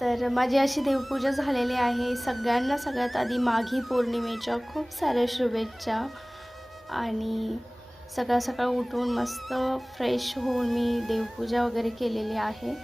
तर माझी अशी देवपूजा झालेली आहे. सगळ्यांना सगळ्यात आधी माघी पौर्णिमेच्या खूप साऱ्या शुभेच्छा आणि सकाळ सकाळ उठून मस्त फ्रेश होऊन मी देवपूजा वगैरे केलेली आहे.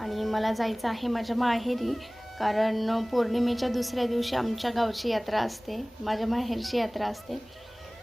आणि मला जायचं आहे माझ्या माहेरी कारण पौर्णिमेच्या दुसऱ्या दिवशी आमच्या गावची यात्रा असते माझ्या माहेरची यात्रा असते.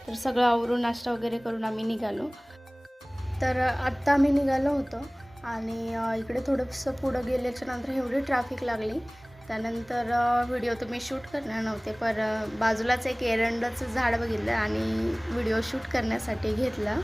तर सगळं आवरून नाश्ता वगैरे करून आम्ही निघालो. तर आत्ता आम्ही निघालो होतो. आणि इकडे थोडंसं पुढं गेल्याच्यानंतर एवढी ट्रॅफिक लागली. त्यानंतर व्हिडिओ तर मी शूट करणार नव्हते पर बाजूलाच एक एरंडाचं झाड बघितलं आणि व्हिडिओ शूट करण्यासाठी घेतला.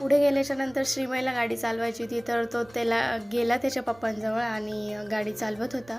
पुढे गेल्याच्यानंतर श्रीमयला गाडी चालवायची होती तर तो त्याला गेला त्याच्या पप्पांजवळ आणि गाडी चालवत होता.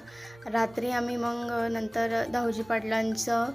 रात्री आम्ही मग नंतर दाहोजी पाटलांचं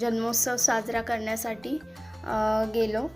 जन्मोत्सव साजरा करण्यासाठी गेलो.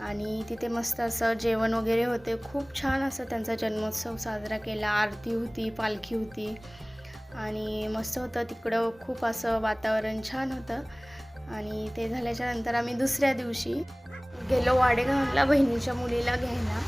आणि तिथे मस्त असं जेवण वगैरे होते. खूप छान असं त्यांचा जन्मोत्सव साजरा केला. आरती होती पालखी होती. आणि मस्त होतं. तिकडं खूप असं वातावरण छान होतं. आणि ते झाल्याच्यानंतर आम्ही दुसऱ्या दिवशी गेलो वाडेगावला बहिणीच्या मुलीला घ्यायला.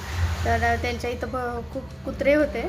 तर त्यांच्या इथं ब खूप कुत्रे होते.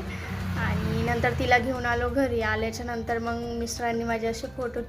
आणि नंतर तिला घेऊन आलो घरी. आल्याच्यानंतर मग मिस्टरांनी माझे असे फोटो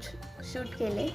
शूट केले.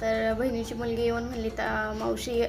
तर बहिणीची मुलगी येऊन म्हणली तर मावशी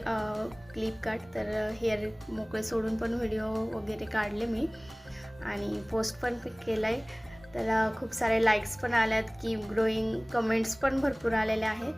क्लिप काढ. तर हेअर मोकळे सोडून पण व्हिडिओ वगैरे काढले मी. आणि पोस्ट पण केला आहे त्याला खूप सारे लाईक्स पण आल्यात की ग्रोईंग कमेंट्स पण भरपूर आलेले आहेत.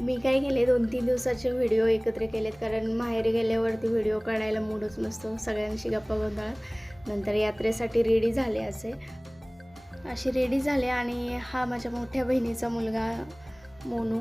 मी काय केले दोन तीन दिवसाचे व्हिडिओ एकत्र केलेत. कारण माहेरी गेल्यावरती व्हिडिओ काढायला मूडच नसतो. सगळ्यांशी गप्पा गोंधळात नंतर यात्रेसाठी रेडी झाले असे. अशी रेडी झाले आणि हा माझ्या मोठ्या बहिणीचा मुलगा मोनू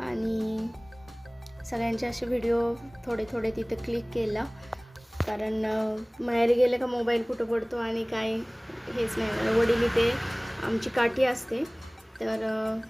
आणि सगळ्यांचे असे व्हिडिओ थोडे थोडे तिथं क्लिक केला. कारण अं, माहेरी गेले का मोबाईल कुठं पडतो आणि काय हेच नाही. मला वडील इथे आमची काठी असते. तर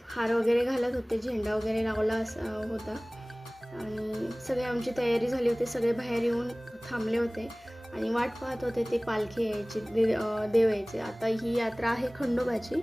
हार वगैरे घालत होते झेंडा वगैरे लावला होता. आणि सगळी आमची तयारी झाली होती. सगळे बाहेर येऊन थांबले होते. आणि वाट पाहत होते ते पालखी यायची दे देव यायचे. आता ही यात्रा आहे खंडोबाची.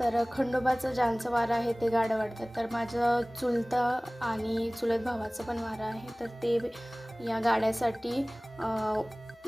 तर खंडोबाचं ज्यांचं वारं आहे ते गाडं वाढतात तर माझं चुलतं आणि चुलत भावाचं पण वारं आहे. तर ते या गाड्यासाठी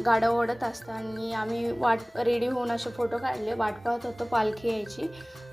गाडं ओढत असतात आणि आम्ही वाट रेडी होऊन असे फोटो काढले. वाट पाहत होतो पालखी यायची.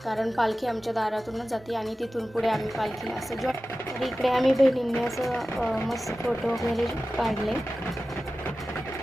कारण पालखी आमच्या दारातूनच जाते आणि तिथून पुढे आम्ही पालखीला असं जो तर इकडे आम्ही बहिणींनी असं मस्त फोटो वगैरे काढले.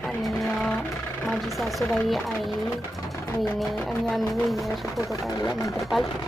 आणि माझी सासूबाई आई बहिणी आणि आम्ही बहिणी असे फोटो काढले नंतर पालखी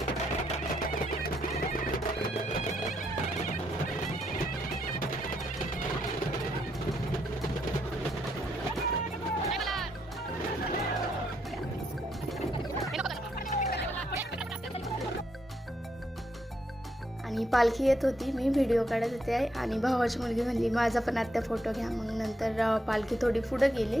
आणि पालखी येत होती मी व्हिडिओ काढत होते आणि भावाची मुलगी म्हणली माझा पण आत्या फोटो घ्या. मग नंतर पालखी थोडी पुढं गेली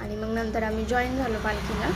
आणि मग नंतर आम्ही जॉईन झालो पालखीला.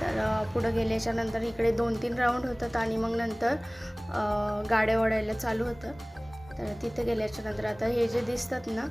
तर पुढं गेल्याच्यानंतर इकडे दोन तीन राऊंड होतात आणि मग नंतर गाड्या ओढायला चालू होतं. तर तिथे गेल्याच्यानंतर आता हे जे दिसतात ना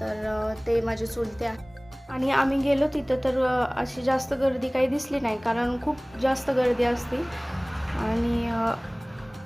तर ते माझे चुलते आहे आणि आम्ही गेलो तिथं तर अशी जास्त गर्दी काही दिसली नाही कारण खूप जास्त गर्दी असते. आणि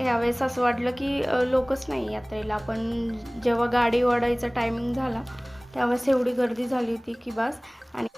यावेळेस असं वाटलं की लोकच नाही यात्रेला. पण जेव्हा गाडी ओढायचा टायमिंग झाला त्यावेळेस एवढी गर्दी झाली होती की बस. आणि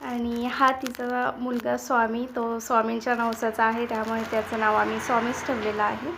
आणि हा तिचा मुलगा स्वामी तो स्वामींच्या नवसाचा आहे त्यामुळे त्याचं नाव आम्ही स्वामीच ठेवलेलं आहे.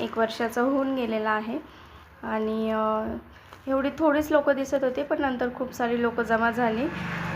एक वर्षाचा होऊन गेलेला आहे. आणि एवढी थोडीच लोकं दिसत होते पण नंतर खूप सारी लोकं जमा झाली.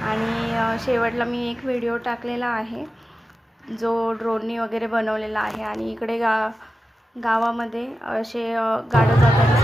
आणि शेवटला मी एक व्हिडिओ टाकलेला आहे जो ड्रोननी वगैरे बनवलेला आहे. आणि इकडे गा गावामध्ये असे गाडं जाताना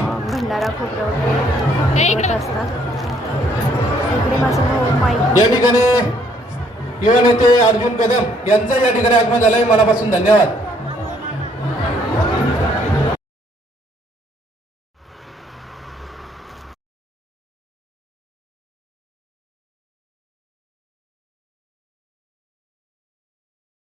अ, भंडारा खोबरं वगैरे असतात. इकडे माझा भाऊ माईक या ठिकाणी युवा नेते अर्जुन कदम यांचं या ठिकाणी आगमन झालंय. मनापासून धन्यवाद.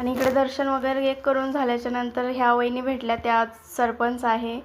आणि इकडे दर्शन वगैरे एक करून झाल्याच्यानंतर ह्या वहिनी भेटल्या त्या सरपंच आहे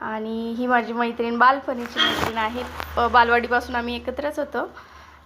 आणि ही माझी मैत्रीण बालपणीची मैत्रीण आहे. बालवाडीपासून आम्ही एकत्रच होतो.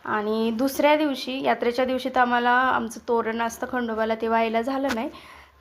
आणि दुसऱ्या दिवशी यात्रेच्या दिवशी तर आम्हाला आमचं तोरण असतं खंडोबाला ते व्हायला झालं नाही.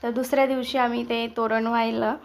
तर दुसऱ्या दिवशी आम्ही ते तोरण व्हायलं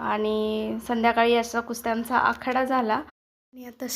आणि संध्याकाळी असा कुस्त्यांचा आखाडा झाला. आणि आता